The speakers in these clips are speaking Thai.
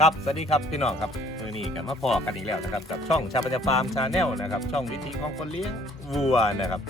ครับสวัสดีครับพี่น้องครับมือนี้กันมาพอกันอีกแล้วนะครับกับช่องชาปัญญาฟาร์มชาแนลนะครับช่องวิธีของคนเลี้ยงวัวนะครับ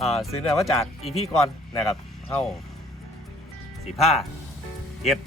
อ่าซื้อเนื้อมาจากอีพีก่อนนะครับเฮ้าสีผ้าเห็ด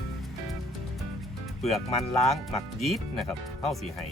เปลือกมันล้างหมักยีสต์นะครับเฮ้าสีไห้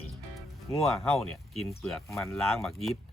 งัวเฮ้าเนี่ยกินเปลือกมันล้างหมักยีสต์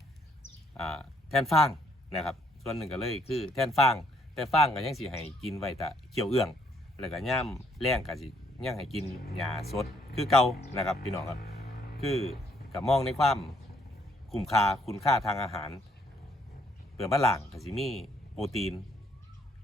อ่าแทนฟางนะครับส่วนหนึ่งก็เลยคือแทนฟางแต่ฟางก็ยังสีไห้กินไว้แต่เขียวเอื้องแล้วก็ย่ำแรงก็สิ ยังให้กินหญ้าสดคือเก่านะครับพี่น้องครับ คือกับมองในความคุ้มค่าคุณค่าทางอาหาร เปลือกมะหล่างก็สิมีโปรตีน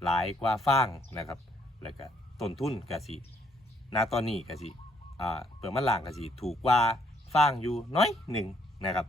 หลายกว่าฟางนะครับ แล้วก็ต้นทุนก็สิณตอนนี้ก็สิเปลือกมะหล่างก็สิถูกกว่าฟางอยู่น้อยหนึ่งนะครับ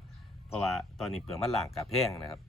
เพราะว่าตอนนี้เปลือกมะหล่างกับแพงนะครับ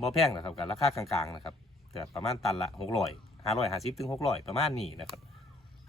บ่แพงนะครับกับราคากลางๆนะครับแต่ประมาณตันละหกร้อยห้าร้อยห้าสิบถึงหกร้อยประมาณนี้นะครับ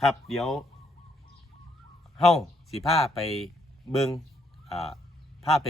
ครับเดี๋ยว เฮาสิผ้าไปเบิงอ่าผ้าไป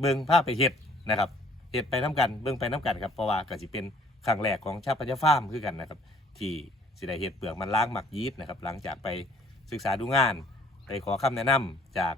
เบิงผ้าไปเห็ดนะครับเห็ดไปน้กันเบิงไปน้กันครับเพราะว่าก็สิเป็นครั้งแรกของชาปัญญาฟาร์มคือกันนะครับ ที่สิได้เห็ดเปลือกมันล้างหมักยีสต์นะครับ หลังจากไปศึกษาดูงาน ไปขอคำแนะนำจาก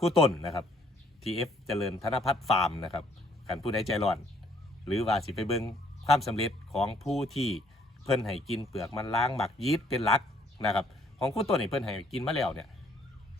คู่ต้นนะครับ TF เจริญธนพัฒน์ฟาร์มนะครับกันผู้ใดใจร้อน หรือว่าสิไปเบิงความสำเร็จของผู้ที่เพิ่นให้กินเปลือกมันล้างหมักยีสต์เป็นหลักนะครับ ของคู่ต้นนี่เพิ่นให้กินมาแล้วเนี่ย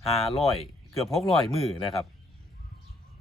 ห้าร้อยเกือบหกร้อยมือนะครับ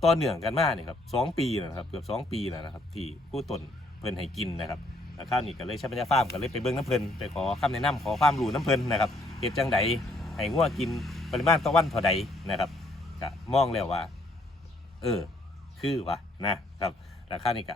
ต่อเนื่องกันมาเนี่ยครับสองปีนะครับเกือบสองปีแล้วนะครับ ที่คู่ต้นเพิ่นให้กินนะครับแล้วข้าวนี่ก็เลยใช้ปัญญาฟาร์มก็เลยไปเบิ่งน้ำเพลินไปขอคำแนะนำขอความรู้น้ำเพลินนะครับเก็บจังไดให้งัวกินปริมาณต่อวันเท่าใดนะครับก็มองแล้วว่า เออ คือว่ะนะครับแล้วข้าวนี่ก็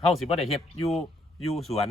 เฮาสิบ่ได้เฮ็ดอยู่อยู่สวน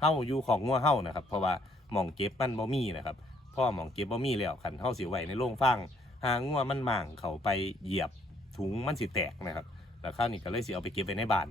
เฮาอยู่ของงัวเฮานะครับ เพราะว่าหม่องเก็บมันบ่มีนะครับพ่อหมองเก็บบ่มีแล้วขันเฮาสิไว้ในโรงฟาง หางงัวมันหม่างเขาไปเหยียบถุงมันสิแตกนะครับ แล้วข้าวนี่ก็เลยสิเอาไปเก็บไว้ในบ้าน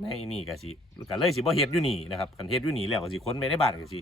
ในนี่ก็สิก็เลยสิบ่เฮ็ดอยู่นี่นะครับคันเฮ็ดอยู่นี่แล้วก็สิค้นไปในบ้านก็สิ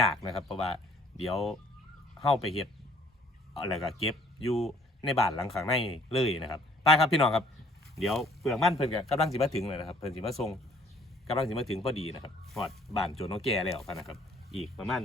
ยากนะครับเพราะว่าเดี๋ยวเฮาไปเฮ็ดอะไรก็เก็บอยู่ในบ้านหลังข้างในเลยนะครับไปครับพี่น้องครับ เดี๋ยวเปลือกมันเพิ่นก็กำลังสิมาถึงเลยนะครับเพิ่นสิมาส่งกำลังสิมาถึงพอดีนะครับฮอดบ้านโจนโนแก่แล้วนะครับ อีกประมาณ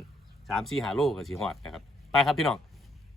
สามสี่หาโลกับสีหอดนะครับไปครับพี่น้อง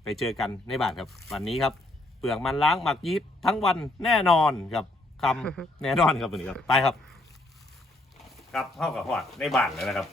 ไปเจอกันในบ้านครับ วันนี้ครับเปลือกมันล้างหมักยีสต์ทั้งวันแน่นอนครับคำแน่นอนครับวันนี้ครับไปครับครับเข้ากับหอดในบ้านแล้วนะครับ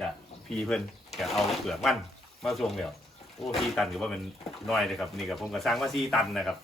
จะพีเพิ่นจะเอาเปลือกมันมาส่งเดี๋ยวโอ้ซีตันถือว่าเป็นน้อยเลยครับนี่กับผมก็สร้างว่าซีตันนะครับ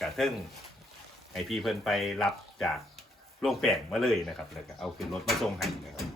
กะเทึ่งให้พี่เพิ่นไปรับจากโรงแป้งมาเลยนะครับแล้วก็เอาขึ้นรถมาส่งให้นะครับ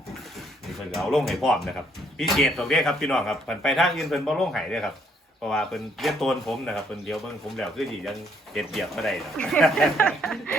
นี่เพิ่นก็เอาลงให้พร้อมนะครับพี่เกตตรงนี้ครับพี่น้องครับเพิ่นไปทางอื่นเพิ่นบ่ลงให้เด้อครับ เพราะว่าเพิ่นเรียนโตนผมนะครับเพิ่นเดียวเบิ่งผมแล้วคือสิยังเฮ็ดเบียบบ่ได้นะ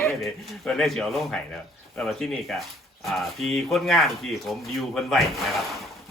เพิ่นเลยเพิ่นเลยสิเอาลงให้นะครับแล้วว่าที่นี่ก็อ่าพี่คนงานที่ผมอยู่เพิ่นไว้นะครับ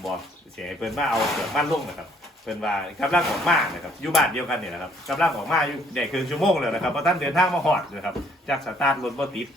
บอกสิให้เพิ่นมาเอาเสือบ้านลงนะครับเพิ่นว่ากำลังออกมานะครับอยู่บ้านเดียวกันนี่แหละครับกำลังออกมาอยู่ได้ครึ่งชั่วโมงแล้วนะครับเพราะท่านเดินทางมาฮอดนะครับจากสตาร์ทรถบ่ติด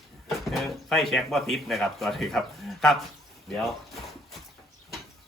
เออไฟแช็กบ่ติดนะครับตอนนี้ครับครับ เดี๋ยว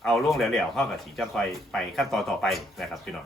เอาล่วงเหลวๆเข้ากับสีจะคอยไปขั้นตอนต่อไปนะครับพี่น้อนง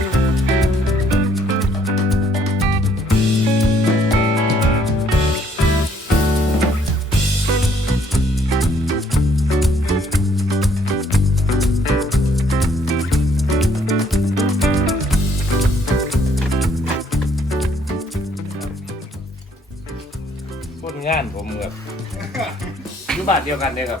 เดียวกันเนี่ยครับ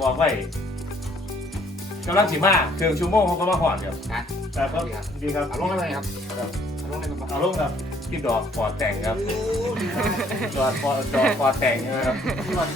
บอกไว้กำลังสิมาเครื่องชั่วโมงเขาก็มาหอดครับนะแต่ก็ดีครับเอาลงได้ไหมครับเอาลงได้ไหมครับเอาลงครับที่ดอกปอดแต่งครับจอดปอดจอดปอดแต่งนะครับ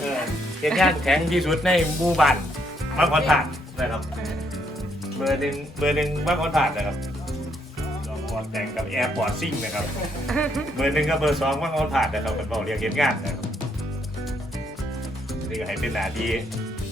เออเป็นงานแข็งที่สุดในหมู่บ้านบางคนผ่านนะครับ เบอร์หนึ่งเบอร์หนึ่งบางคนผ่านนะครับดอกปอดแต่งกับแอร์ปอดซิ่งนะครับ เบอร์หนึ่งกับเบอร์สองบางคนผ่านนะครับเป็นบอกเรียกเรียนงานนะครับ นี่ก็ให้เป็นหน้าที่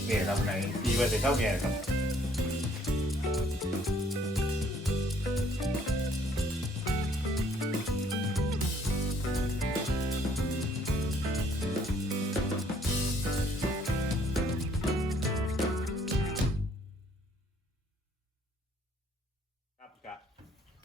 เนี่ยครับในที่ว่าจะเข้าเนี่ยครับ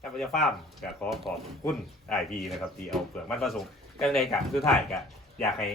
ท่านพระฟ้ามกับขอขอบคุณไอพีนะครับที่เอาเปลือกมันผสมกันในกับสุอถ่ายกับอยากให้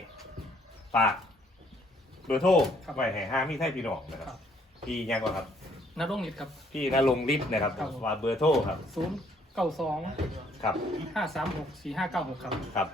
ฝาก เบอร์โทรไว้ให้ห้ามีไทยพี่น้องนะครับครับพี่ยังก็ครับ นรงค์นิดครับ พี่นรงค์ฤทธิ์นะครับครับว่าเบอร์โทรครับ ศูนย์เก้าสองครับ ห้าสามหกสี่ห้าเก้าหกครับ ครับ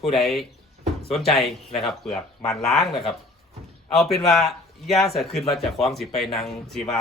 ผู้ใดสนใจนะครับ เปลือกมันล้างนะครับ เอาเป็นว่าย่าเสือขึ้นมาจากคลองสิไปนางสิว่า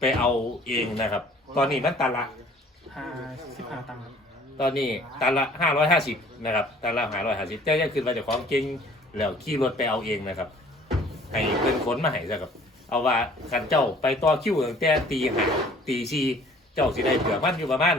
ไปเอาเองนะครับ ตอนนี้มันตันละ ห้าสิบห้าตังค์ครับ ตอนนี้ตันละห้าร้อยห้าสิบนะครับตันละห้าร้อยห้าสิบเจ้าจะขึ้นมาจากของจริง แล้วขี่รถไปเอาเองนะครับ ให้เป็นขนมาให้ซะครับ เอาว่าขันเจ้าไปต่อคิวตั้งแต่ตีห้าตีสี่เจ้าสิได้เปลือกมันอยู่ประมาณ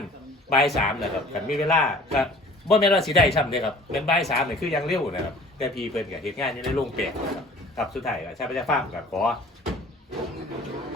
บ่ายสามนะครับขันมีเวลาก็บ่แม่นว่าสิได้ช่ำเลยครับเป็นบ่ายสามเนี่ยคือยังเร็วนะครับ แต่พี่เพิ่นกับเหตุงานอยู่ในโรงแปลงนะครับครับสุดท้ายก็ชาพเจ้าฟาร์มกับขอ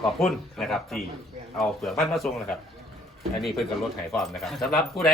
ขอบคุณนะครับที่เอาเปลือกมันมาส่งนะครับ อันนี้เพิ่นกับรถไถฟอร์มนะครับสำหรับผู้ใด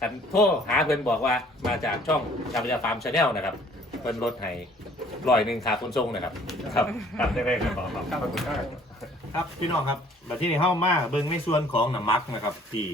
ขันโทรหาเพิ่นบอกว่ามาจากช่องชาพเจ้าฟาร์มชาแนลนะครับ เพิ่นรถไถร้อยหนึ่งขาคนส่งนะครับ ครับครับได้ไหมครับขอบคุณครับครับพี่น้องครับแบบที่นี่เข้ามาเบิ่งในส่วนของน้ำมักนะครับ ที่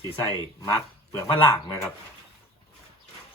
ที่ใส่มักเปลือกมะล่างนะครับ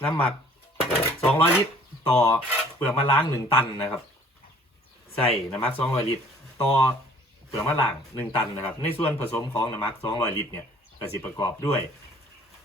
น้ำหมัก 200 ลิตรต่อเปลือกมะล้าง1ตันนะครับ ใส่น้ำมัก 200 ลิตรต่อเปลือกมะล่าง1ตันนะครับ ในส่วนผสมของน้ำมัก 200 ลิตรเนี่ยก็สิประกอบด้วย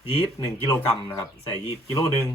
ยีสต์1กิโลกรัมนะครับ ใส่ยีสต์กิโลหนึ่ง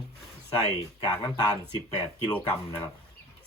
ใส่กากน้ำตาล 18 กิโลกรัมนะครับ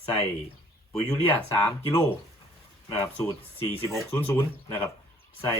ใส่ปุ๋ยยูเรีย 3 กิโลนะครับสูตร 4600 นะครับใส่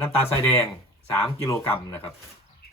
น้ำตาลทรายแดง 3 กิโลกรัมนะครับ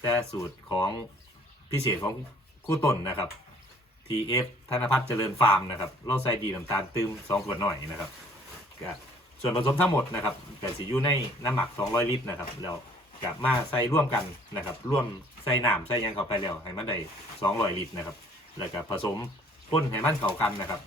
แต่สูตรของพิเศษของคู่ต้นนะครับ TF ธนพัฒน์เจริญฟาร์มนะครับเราใส่ดีน้ำตาลตืม2ขวดหน่อยนะครับส่วนผสมทั้งหมดนะครับก็สิอยู่ในน้ำหมัก 200 ลิตรนะครับแล้วกับมาใส่ร่วมกันนะครับร่วม ใส่น้ำใส่หยังเข้าไปแล้วให้มันได้200ลิตรนะครับ แล้วก็ผสมพ่นให้มันเข้ากันนะครับ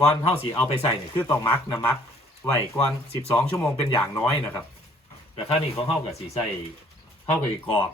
ก่อนเท่าสีเอาไปใส่เนี่ยคือต้องมักน้ำมักไว้ก่อน12ชั่วโมงเป็นอย่างน้อยนะครับ แต่ถ้านี่ของเข้ากับสีใส่เข้ากับสีกรอก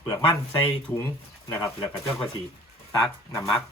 เปลือกมันใส่ถุงนะครับ แล้วก็เจ้าก็สีตักน้ำมัก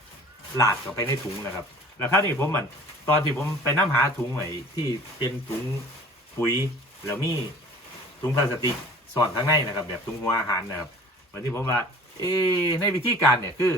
ลาดเข้าไปในถุงนะครับแล้วถ้านี่ผมมันตอนที่ผมไปน้ำหาถุงไหนที่เป็นถุงปุ๋ยแล้วมีถุงพลาสติกสอดข้างในนะครับ แบบถุงหัวอาหารนะครับ เหมือนที่ผมว่า เอในวิธีการเนี่ยคือ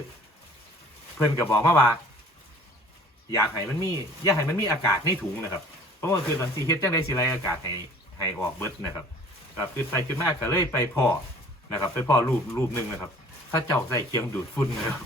เพื่อนก็บอกมาว่า อยากให้มันมีอยากให้มันมีอากาศในถุงนะครับ เพราะว่าคือบางทีเฮ็ดจังไดสิไรอากาศให้ให้ออกเบิดนะครับก็คือไปขึ้นมาก็เลยไปพ่อนะครับ ไปพ่อรูปรูปหนึ่งนะครับเขาเจ้าใส่เครื่องดูดฝุ่นนะครับ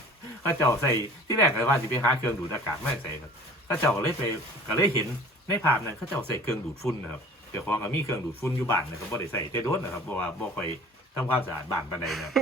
เขาเจ้าใส่ที่แรกก็ว่าสิไปหาเครื่องดูดอากาศไม่ใส่ครับเขาเจ้าก็เลยไปก็เลยเห็นในภาพนั้นเขาเจ้าใส่เครื่องดูดฝุ่นนะครับเดี๋ยวของก็มีเครื่องดูดฝุ่นอยู่บ้านนะครับบ่ได้ใส่แต่โดนนะครับเพราะว่าบ่ค่อย ทำความสะอาดบ้านปานใดนะครับ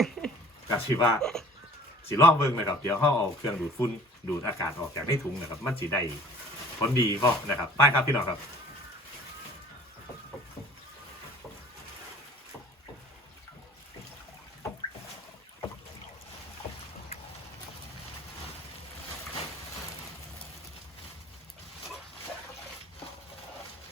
ก็สิว่าสิลองเบิ่งนะครับ เดี๋ยวเขาเอาเครื่องดูดฝุ่นดูดอากาศออกจากในถุงนะครับมันสิได้ผลดีก็นะครับไปครับพี่น้องครับ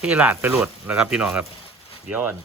ที่ลาดไปโหลดนะครับพี่น้องครับ ดี๋ยวอัน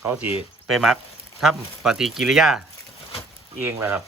เขาจีไปมักทำปฏิกิริยา เองแหละครับ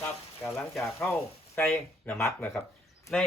ครับกหลังจากเข้าใส่น้ำมักนะครับ ใน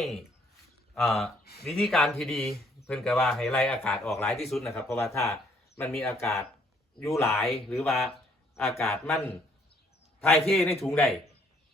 วิธีการที่ดีเพิ่นก็ว่าให้ไล่อากาศออกหลายที่สุดนะครับ เพราะว่าถ้ามันมีอากาศอยู่หลายหรือว่าอากาศมันทายเทในถุงได้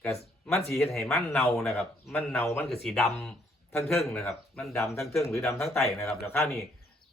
ก็มันสีเฮ็ดให้มันเน่านะครับ มันเน่ามันก็สีดำ ทั้งเทิงนะครับ มันดำทั้งเทิงหรือดำทั้งไตนะครับ แล้วข้าวนี่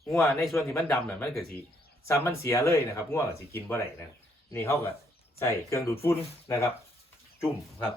งัวในส่วนที่มันดำเนี่ยมันเกิดสีซ้ำมันเสียเลยนะครับงัวก็สีกินบ่ได้นะครับนี่เขาก็ใส่เครื่องดูดฝุ่นนะครับ จุ่มครับ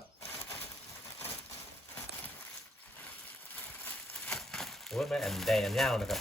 โอ้ยไม่อันใดอันยาวนะครับ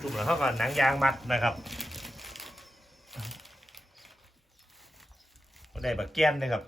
จุ่มแล้วเขาก็หนังยางมัดนะครับ ได้บักแก้นเลยครับ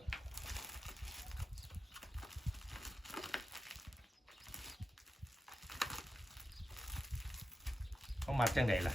เขามาจังไหนล่ะ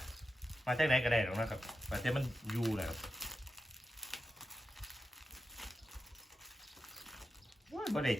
มาจังไหนก็ได้หรอกนะครับมาแต่มันอยู่แหละครับว้าบ่ได้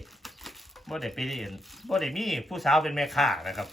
บ่ได้ไปเรียนบ่ได้มีผู้สาวเป็นแม่ค้านะครับ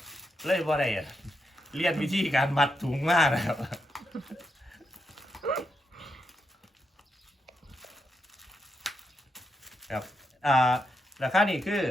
เลยบ่ได้เรียนวิธีการมัดถุงมานะครับ ครับอ่าราคานี่คือ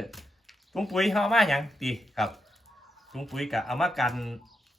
ถุงปุ๋ยเฮาเอามาหยังตีครับถุงปุ๋ยกับเอามากัน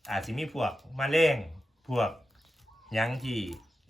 อาจสิมีพวกมาเร่งพวกหยังที่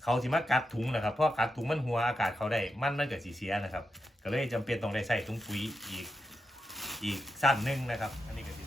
เขาสิมากัดถุงนะครับเพราะกัดถุงมันหัวอากาศเขาได้มันมันเกิดสีเสียนะครับ ก็เลยจำเป็นต้องได้ใส่ถุงปุ๋ยอีกอีกสั้นนึงนะครับ อันนี้ก็สิ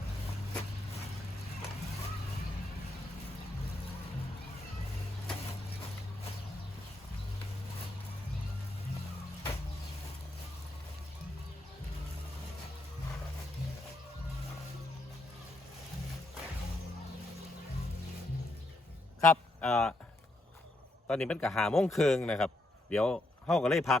นนี้มันก็หาโมงครึงนะครับ เดี๋ยวเฮาก็เลยพัก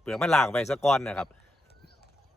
เปลือกมันล่างไปสะก้อนนะครับ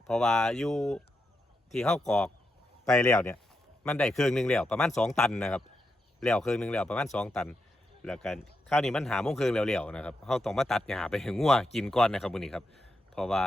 เพราะว่าอยู่ที่เฮากอกไปแล้วเนี่ย มันได้เครื่องหนึงแล้วประมาณสองตันนะครับแล้วเครื่องหนึงแล้วประมาณสองตัน แล้วกันข้าวนี้มันหาโมงครึงแล้วๆนะครับเฮาต้องมาตัดหญ้าไปให้งัวกินก่อนนะครับมื้อนี้ครับ เพราะว่า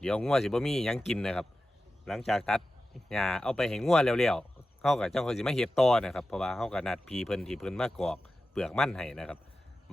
เดี๋ยวงัวสิบ่มีหยังกินนะครับ หลังจากตัดหญ้าเอาไปให้งัวแล้วๆเขากับเจ้าเขาสิมาเฮ็ดต่อนะครับ เพราะว่าเขากับนัดพีเพิ่นที่เพิ่นมากอก ปลือกมั่นให้นะครับ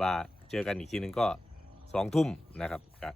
ว่าเจอกันอีกทีนึงก็สองทุ่มนะครับก็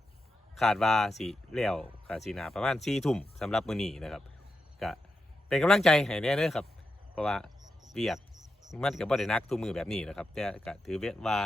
คาดว่าสิเลี้ยวกับสีนาประมาณสี่ทุ่มสำหรับมือนี้นะครับก็เป็นกำลังใจให้แน่เด้อครับ เพราะว่าเวียกมันก็บ่ได้นักทุกมือแบบนี้นะครับ แต่ก็ถือว่า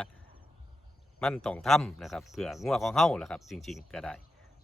มันต้องทำนะครับเพื่องัวของเฮาแหละครับ จริง ๆ ก็ได้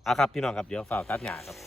เอาครับพี่น้องครับเดี๋ยวฝ้าตัดหญ้าครับ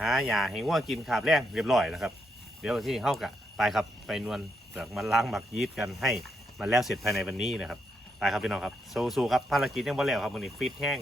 หาหญ้าให้งัวกินขาบแรงเรียบร้อยแล้วครับ เดี๋ยวที่เข้ากะไปครับไปนวลเปลือกมันล้างหมักยีสต์กันให้มันแล้วเสร็จภายในวันนี้นะครับไปครับพี่น้องครับสู้ๆครับภารกิจยังบ่แล้วครับวันนี้ฟิตแห้ง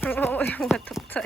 โอ้ยหัวตกใจ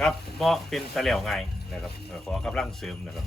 ครับก็เป็นตะเหลี่ยวไง นะครับเอ่อขอกำลังเสริมนะครับ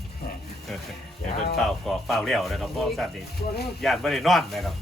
เดี๋ยวเป็นเป้ากอกเป้าเลี้ยวนะครับเพราะสัตว์นี่ตัวนี้ญาติไม่ได้นอนนะครับ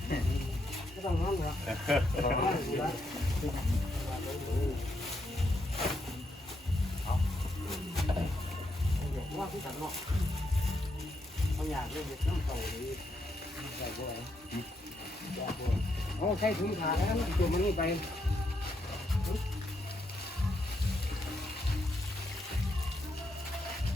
ก็ต้องนอนเหรอว่าที่กันเนาะเขาอยากเล่นเด็กน้ำเต่าเลยใส่บัวโอ้ใช่ถุงขาแล้วตัวมันนี่ไป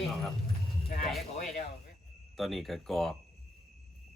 พี่น้องครับใช่โอ้ยเดี๋ยวตอนนี้ก็กรอก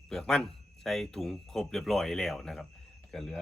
เปลือกมันใส่ถุงครบเรียบร้อยแล้วนะครับ ก็เหลือ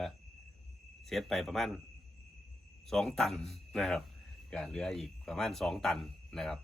เซตไปประมาณสองตันนะครับก็เหลืออีกประมาณสองตันนะครับ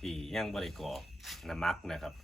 ที่ยังบริกรอกน้ำมักนะครับ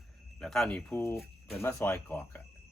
แล้วข้าวนี้ผู้เพิ่นมาซอยกรอก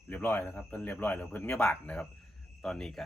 เรียบร้อยแล้วครับเพิ่นเรียบร้อยแล้วเพิ่นเมียบาทนะครับ ตอนนี้ก็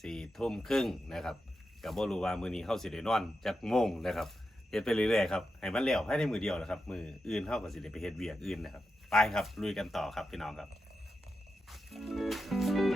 สี่ทุ่มครึ่งนะครับกับบ่รู้ว่ามือนี้เข้าสิได้นอนจักโมงนะครับ เฮ็ดไปเรื่อยๆครับให้มันเล้วให้ในมือเดียวนะครับ มืออื่นเท่ากับสิเดไปเฮ็ดเวียกอื่นนะครับ ไปครับลุยกันต่อครับพี่น้องครับ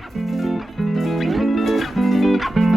ครับ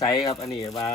ใสครับ อันนี้ว่า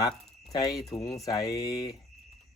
มักใช้ถุงใส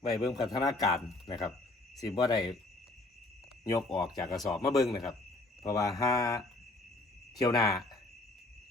ไว้เบิ่งพัฒนาการนะครับสิบ่ได้ยกออกจากกระสอบมาเบิ่งนะครับ เพราะว่าห้าเที่ยวหน้า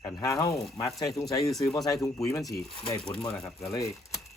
กันห้าเฮามักใช้ถุงใสซื้อๆบ่ใส่ถุงปุ๋ยมันสิได้ผลบ่นะครับ ก็เลย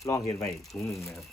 ลองเฮ็ดไว้ถุงหนึ่งนะครับ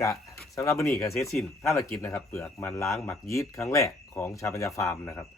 กะสำหรับวันนี้ก็เสร็จสิ้นภารกิจนะครับ เปลือกมันล้างหมักยีสต์ครั้งแรก ของชาวปัญญาฟาร์มนะครับ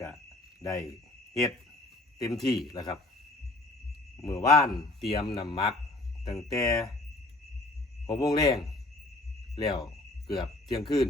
ก็ได้เฮ็ดเต็มที่แล้วครับเมื่อว่านเตรียมนำมักตั้งแต่หกโมงแรงแล้วเกือบเที่ยงคืน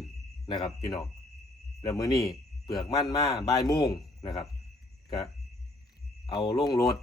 นะครับพี่น้องแล้วมื้อนี้เปลือกมันมาบ่ายโมงนะครับก็เอาลงรถ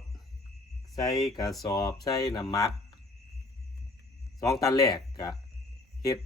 ใส่กระสอบใส่น้ำมักสองตันแรกก็เฮ็ด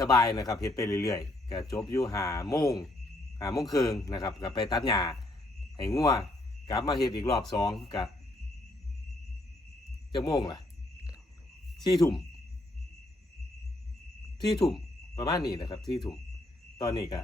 สบายๆนะครับเฮ็ดไปเรื่อยๆ ก็จบอยู่หาโมงหาโมงครึ่งนะครับก็ไปตัดหญ้าให้งัวกลับมาเฮ็ดอีกรอบสองก็จะโมงล่ะสี่ทุ่มที่ทุ่มประมาณนี้นะครับที่ทุ่มตอนนี้ก็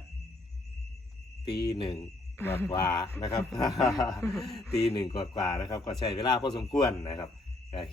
ตีหนึ่งกว่าๆนะครับ ตีหนึ่งกว่าๆนะครับ ก็ใช้เวลาพอสมควรนะครับ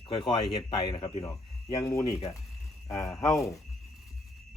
ค่อยๆเฮ็ดไปนะครับพี่น้องยังมูนี่ก็อ่าเฮ้า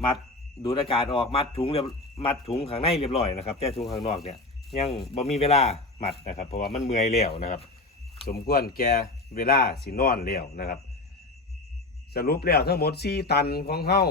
มัด ดูดอากาศออกมัดถุงเรียบมัดถุงข้างในเรียบร้อยนะครับแต่ถุงข้างนอกเนี่ยยังบ่มีเวลามัดนะครับ เพราะว่ามันเมื่อยแล้วนะครับ สมควรแก่เวลาสินอนแล้วนะครับ สรุปแล้วทั้งหมด4ตันของเฮา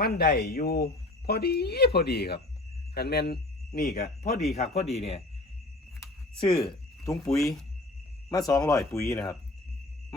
มันได้อยู่พอดีพอดีครับกันแม่นนี่ก็พอดีครับพอดีเนี่ยซื้อถุงปุ๋ยมา200ปุ๋ยนะครับ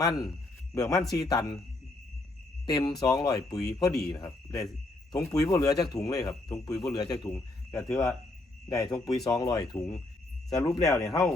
มันเบือกมัน4ตัน เต็ม200ปุ๋ยพอดีนะครับได้ ถุงปุ๋ยบ่เหลือจากถุงเลยครับถุงปุ๋ยบ่เหลือจากถุงก็ถือว่าได้ถุงปุ๋ย200ถุง สรุปแล้วเนี่ยเฮา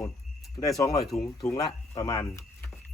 ได้200ถุงถุงละประมาณ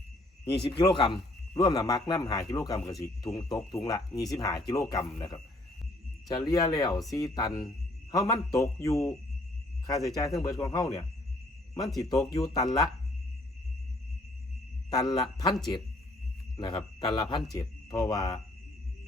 20กิโลกรัมรวมน้ำมักน้ำหากิโลกรัมก็สิถุงตกถุงละ25กิโลกรัมนะครับจะเลี่ยแล้ว4ตันเฮามันตกอยู่ค่าใช้จ่ายทั้งเบิดของเฮาเนี่ย มันสิตกอยู่ตันละ ตันละพันเจ็ดนะครับ ตันละพันเจ็ดเพราะว่า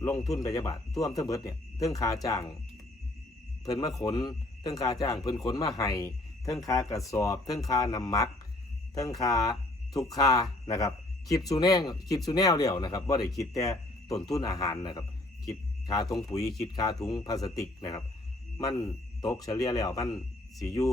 ลงทุนไปจะบาทท่วมทั้งเบิดเนี่ยเทิงค่าจ้างเพิ่นมาขนเทิงค่าจ้างเพิ่นขนมาให้เทิงค่ากระสอบเทิงค่านำมักเทิงค่าทุกค่านะครับคิดสูแนงคิดสูแนวเดียวนะครับว่าได้คิดแต่ต้นทุนอาหารนะครับ คิดค่าถุงปุ๋ยคิดค่าถุงพลาสติกนะครับ มันตกเฉลี่ยแล้วมันสีอยู่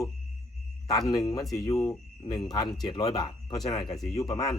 ตันหนึ่งมันสีอยู่หนึ่งพันเจ็ดร้อยบาท เพราะฉะนั้นก็สีอยู่ประมาณ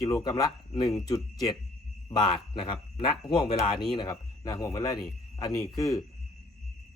กิโลกรัมละ1.7 บาทนะครับณห่วงเวลานี้นะครับณห่วงเวลานี้ อันนี้คือ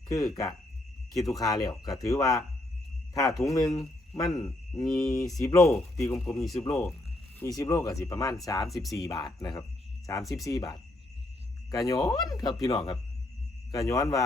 คือกะคิดทุคาแล้วก็ถือว่าถ้าถุงหนึ่งมันมีสิบโลตีกลมๆมีสิบโลมีสิบโลก็สิประมาณ34บาทนะครับ34บาทกะย้อนครับพี่น้องครับกะย้อนว่า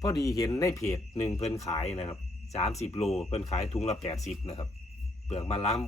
พอดีเห็นในเพจหนึ่งเพิ่นขายนะครับ30โลเพิ่นขายถุงละ80นะครับเปลือกมันล้าง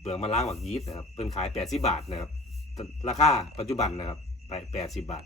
เปลือกมันล้างหมักยีสต์นะครับเป็นขาย80บาทนะครับ ราคาปัจจุบันนะครับไป80บบาท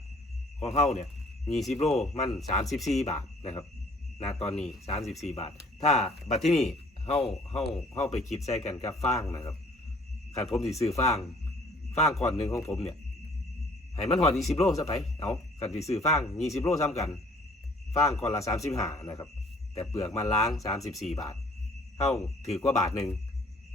ของเข้าเนี่ย20โลมัน34บสี่บาทนะครับณตอนนี้34บสี่บาท ถ้าบัตรที่นี่เฮาเฮาเฮาไปคิดใส่กันกับฟางนะครับขันผมสิซื้อฟางฟางก่อนหนึ่งของผมเนี่ยให้มันหอด20โลซะไปเอาขันสิซื้อฟาง20โลซ้ำกันฟางก่อนละ35นะครับ แต่เปลือกมันล้าง34บาทเท่าถือกว่าบาทหนึ่ง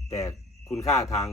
แต่คุณค่าทาง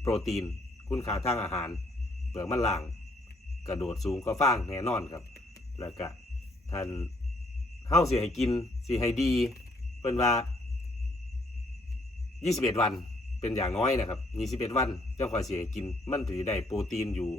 โปรตีน คุณค่าทางอาหาร เปลือกมันล่าง กระโดดสูงก็ฟ้างแน่นอนครับ แล้วก็ท่านเฮาเสิให้กินสิให้ดีเพิ่นว่า 21 วันเป็นอย่างน้อยนะครับ 21 วันเจ้าข่อยเสิให้กิน มันสิได้โปรตีนอยู่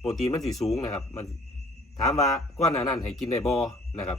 โปรตีนมันสิสูงนะครับ มันถามว่าก้อนหนานั้นให้กินได้บ่นะครับ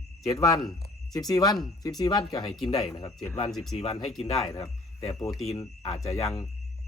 7วัน14วัน14วันก็ให้กินได้นะครับ7วัน14วันให้กินได้นะครับ แต่โปรตีนอาจจะยัง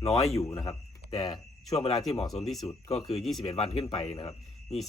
น้อยอยู่นะครับ แต่ช่วงเวลาที่เหมาะสมที่สุดก็คือ 21 วันขึ้นไปนะครับ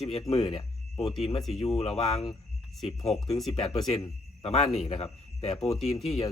21 มือเนี่ยโปรตีนมันสิอยู่ระวาง16ถึง18 ประมาณนี้นะครับ แต่โปรตีนที่จะ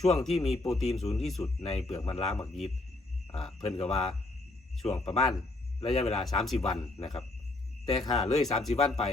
ช่วงที่มีโปรตีนสูงที่สุดในเปลือกมันล้างหมักยีสต์อ่าเพิ่นก็ว่าช่วงประมาณระยะเวลา 30 วันนะครับ แต่ค่าเลย 30 วันไป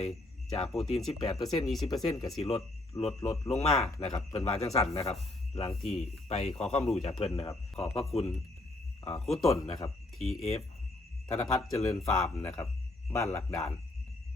จากโปรตีน 18% 20%ก็สิลดลดลดลงมานะครับเพิ่นว่าจังสั่นนะครับ หลังที่ไปขอความรู้จากเพิ่นนะครับ ขอบพระคุณครูต้นนะครับ TF ธนพัฒน์เจริญฟาร์มนะครับ บ้านหลักด่าน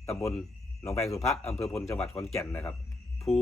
ตำบลหนองแวงสุภะอำเภอพลจังหวัดขอนแก่นนะครับ ผู้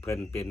เพิ่นเป็น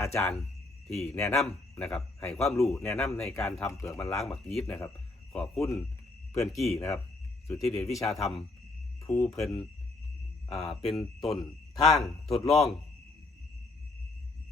อาจารย์ที่แนะนำนะครับให้ความรู้แนะนำในการทำเปลือกมันล้างหมักยีสต์นะครับ ขอบคุณเพื่อนกี้นะครับ สุทธิเดชวิชาธรรม ผู้เพิ่นอ่าเป็นต้นทางทดลอง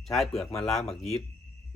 ใช้เปลือกมันล้างหมักยีสต์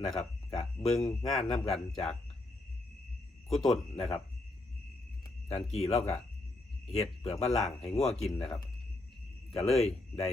นะครับกะเบิงงานนํกันจาก ครู่ต้นนะครับอารกี่เรากะเห็ดเปลือกมันล้างให้ง่วกินนะครับก็เลยได้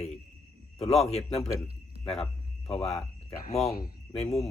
ทดลองเห็ดน้ำเพิ่นนะครับ เพราะว่ากะมองในมุม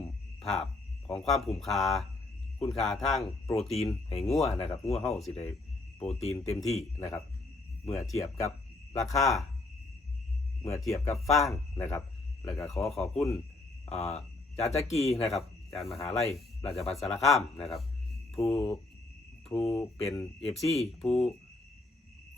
ภาพของความผุ่มคาคุณค่าทางโปรตีนให้งัวนะครับงัวเฮาสิได้โปรตีนเต็มที่นะครับ เมื่อเทียบกับราคาเมื่อเทียบกับฟางนะครับ แล้วก็ขอขอบคุณอาจารย์จักรีนะครับอาจารย์มหาลัยราชภัฏสารคามนะครับ ผู้ผู้เป็นเอฟซีผู้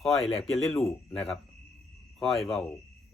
ค่อยแหลกเปลี่ยนเรียนรู้นะครับค่อยเว้า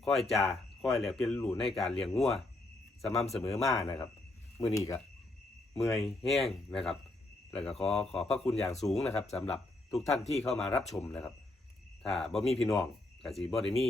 ค่อยจาค่อยแหลกเปลี่ยนเรียนรู้ในการเลี้ยงงัวสม่ำเสมอมานะครับมื้อนี้ก็เมื่อยแห้งนะครับ แล้วก็ขอขอพระคุณอย่างสูงนะครับสำหรับทุกท่านที่เข้ามารับชมนะครับ ถ้าบ่มีพี่น้องก็สิบ่ได้มี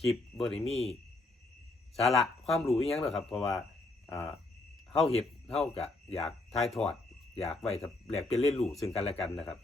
คลิปบ่ได้มีสาระความรู้อีหยังหรอกครับ เพราะว่าอ่าเฮาเฮ็ดเฮาก็อยากถ่ายทอด อยากไว้ถ้าแลกเปลี่ยนเรียนรู้ซึ่งกันและกันนะครับ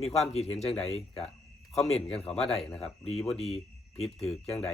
มีความคิดเห็นจังใดก็คอมเมนต์กันเข้ามาได้นะครับ ดีบ่ดีผิดถูกจังใด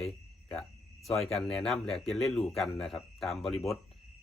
ก็ซอยกันแนะนำแลกเปลี่ยนเรียนรู้กันนะครับ ตามบริบท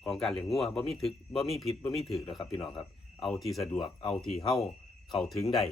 ของการเลี้ยงงัวบ่มีถึกบ่มีผิดบ่มีถูกนะครับพี่น้องครับ เอาที่สะดวกเอาที่เฮาเข้าถึงได้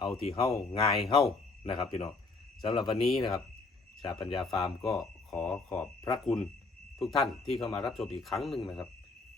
เอาที่เฮาง่ายเฮานะครับพี่น้องสำหรับวันนี้นะครับชาปัญญาฟาร์มก็ขอขอบพระคุณทุกท่านที่เข้ามารับชมอีกครั้งหนึ่งนะครับ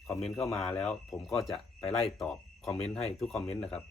คอมเมนต์เข้ามาแล้วผมก็จะไปไล่ตอบ คอมเมนต์ให้ทุกคอมเมนต์นะครับ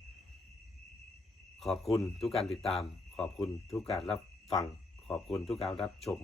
ขอบคุณทุกการติดตาม ขอบคุณทุกการรับฟัง ขอบคุณทุกการรับชม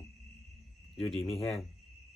อยู่ดีมีแห้ง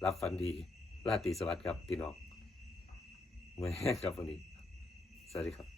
รับฟันดีราตรีสวัสดิ์ครับพี่น้องเมื่อแห้งครับวันนี้ สวัสดีครับ